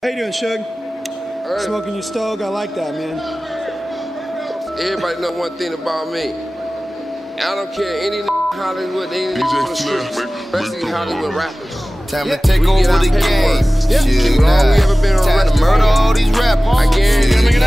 How you doing, Shug? Hey, Smoking your stove? I like that, man. Everybody know one thing about me. I don't care any Hollywood, any DJ on the Flair, streets, especially Hollywood rappers. Time Yeah. to take We over the game. Yeah. Shit, Nigga, nah. we ever been Time to murder all these rappers. I guarantee Shit, you.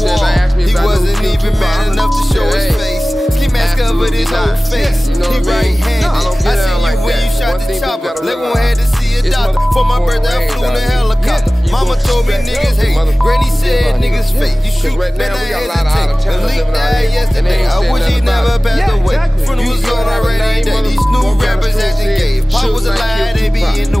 If He I know who wasn't even Tupac, man enough to show his hey. face. Ski mask covered his whole face. You know He right mean? handed. I don't get I down see like you when you shot the thing people chopper. gotta Let one had to see a doctor. For my birthday, I flew in a helicopter. Mama told me niggas hate. motherfuckers Granny said niggas fake. You shoot, right better now we got a lot of hesitate. out The leak died here, and they yesterday. I wish he nothing never passed away. exactly. Funeral You was get on out of already name, day. These new rappers the acting street, gay. Pop shoot was like alive, they be in the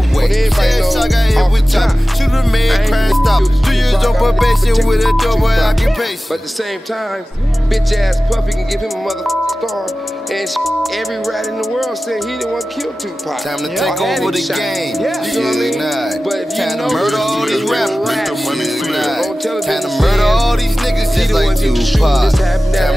way. But everybody Said shot got hit with the top. top. Shooter man ain't crime gonna stop. shoot Two years Tupac. on I probation with a double occupation. But at the same time, bitch ass Puffy can give him a mother star. And every rat in the world said he didn't want to kill Tupac. Time to Yeah. take over the shot. game. Yeah. You know what I mean? Nah. But if you Time to murder all these rappers. Make the money Shit, flip. nah. On television Time to murder all these niggas he just like one did the shooting, Tupac. this happened, that Time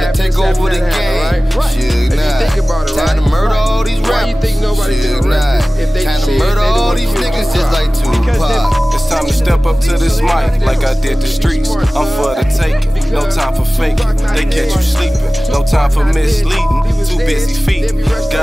like I did the streets. I'm for the taking, no time for faking. They catch you sleeping, no time for misleading. Too busy feeding.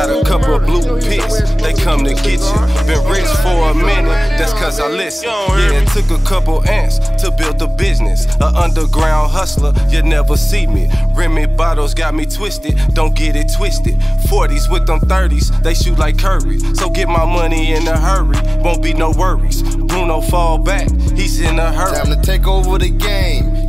Got a couple of blue pits, they come to get you. Been rich for a minute, that's cause I listen. Yeah, it took a couple ants to build a business. A underground hustler, you never see me. Remy bottles got me twisted, don't get it twisted. 40s with them 30s, they shoot like Curry. So get my money in a hurry, won't be no worries. Bruno fall back, he's in a hurry. Time to take over the game.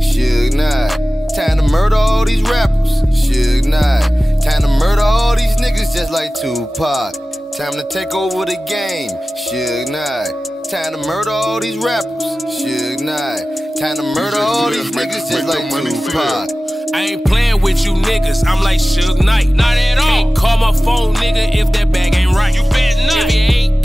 Suge Knight. Time to murder all these rappers. Suge Knight. Time to murder all these niggas just like Tupac. Time to take over the game. Suge Knight. Time to murder all these rappers. Suge Knight. Time to murder all these niggas just like Tupac. I ain't playing with you niggas. I'm like Suge Knight. Not at all. Can't call my phone, nigga, if that bag ain't right. You bet not. If you ain't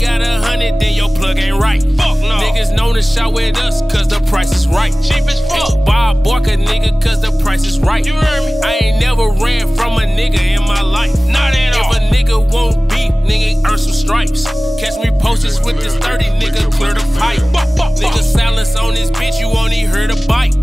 got a hundred, then your plug ain't right. Fuck no. Niggas known to shop with us, cause the price is right. Cheap as fuck. Ain't Bob Barker, nigga, cause the price is right. You heard me? I ain't never Catch me posters with this 30, nigga, clear the pipe. Nigga silence on this bitch, you only heard a bite.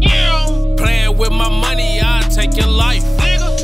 Playing with my money, I'll take your life.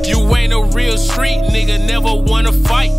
You ain't a real street nigga, never wanna fight.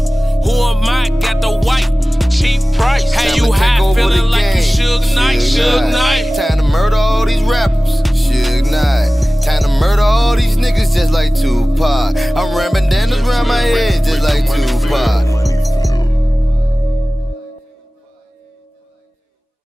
Who am I? Got the white, cheap price. Time you high, feeling like you. Suge Knight, Suge Knight. Time to murder all these rappers. Suge Knight. Time to murder all these niggas just like Tupac. I'm ramming dandies around my head just like.